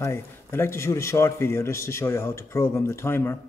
Hi, I'd like to shoot a short video just to show you how to program the timer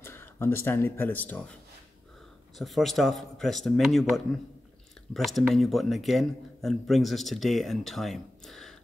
on the Stanley pellet stove. So first off, press the menu button, and press the menu button again, and brings us to day and time.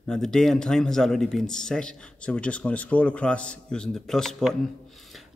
Now the day and time has already been set, so we're just going to scroll across using the plus button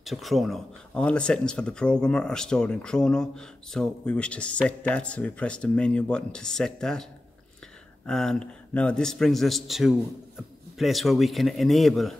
to chrono. All the settings for the programmer are stored in chrono, so we wish to set that, so we press the menu button to set that. And now this brings us to a place where we can enable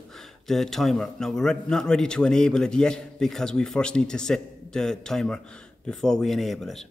the timer. Now we're not ready to enable it yet because we first need to set the timer before we enable it.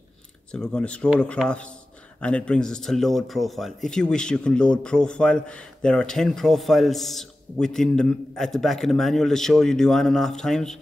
So we're going to scroll across and it brings us to load profile. If you wish you can load profile. There are 10 profiles within the at the back of the manual that show you the on and off times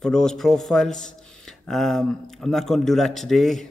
for those profiles. Um, I'm not going to do that today.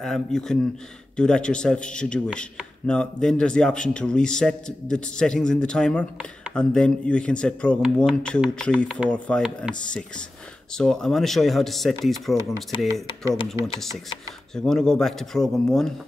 Um, you can do that yourself should you wish. Now then there's the option to reset the settings in the timer and then you can set program 1, 2, 3, 4, 5 and 6. So I want to show you how to set these programs today, programs 1 to 6. So I'm going to go back to program 1.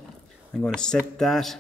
I'm going to set that.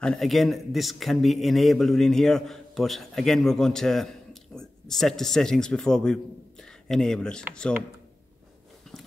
And again, this can be enabled within here, but again, we're going to set the settings before we enable it. So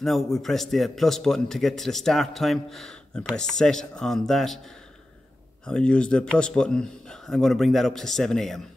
now we press the plus button to get to the start time and press set on that. I will use the plus button. I'm going to bring that up to 7 a.m.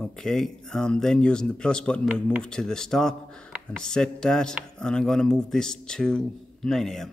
Okay, and then using the plus button we'll move to the stop and set that and I'm going to move this to 9 a.m.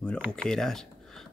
We'll OK that.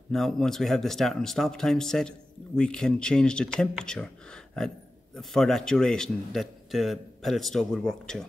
Now once we have the start and stop time set we can change the temperature at, for that duration that the pellet stove will work to.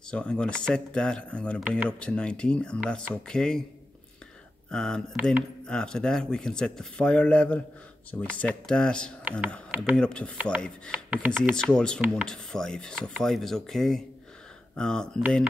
So I'm going to set that, I'm going to bring it up to 19 and that's okay. And then after that we can set the fire level. So we set that and I'll bring it up to 5. We can see it scrolls from 1 to 5. So 5 is okay. Uh, then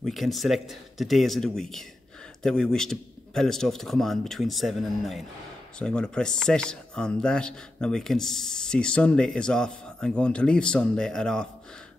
we can select the days of the week that we wish the pellet stove to come on between 7 and 9. So I'm going to press set on that. Now we can see Sunday is off. I'm going to leave Sunday at off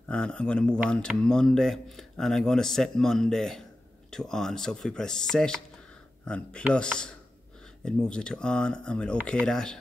and I'm going to move on to Monday and I'm going to set Monday to on. So if we press set and plus it moves it to on and we'll OK that.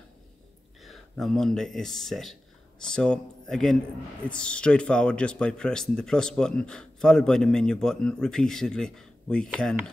Now Monday is set. So again it's straightforward just by pressing the plus button followed by the menu button. Repeatedly we can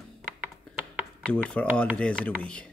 do it for all the days of the week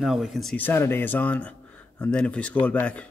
Now we can see Saturday is on and then if we scroll back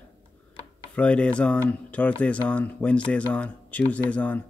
Friday is on, Thursday is on, Wednesday is on, Tuesday is on,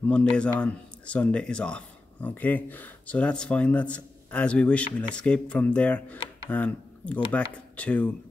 Monday is on, Sunday is off. Okay, so that's fine. That's as we wish. We'll escape from there and go back to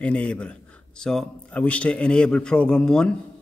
enable. So I wish to enable program one.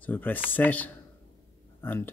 So we press set and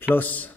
plus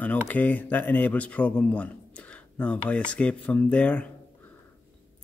and OK that enables program 1 now if I escape from there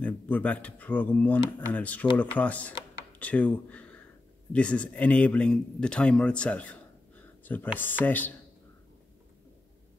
uh, we're back to program 1 and I'll scroll across to this is enabling the timer itself. So press set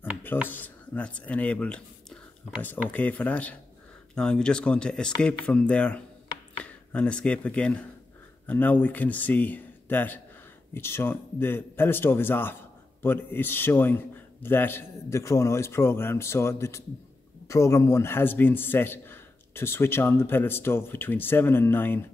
and plus and that's enabled. Press OK for that. Now I'm just going to escape from there and escape again. And now we can see that it's showing the pellet stove is off but it's showing that the chrono is programmed. So the program one has been set to switch on the pellet stove between 7 and 9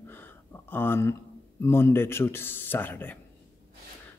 on Monday through to Saturday.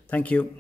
Thank you.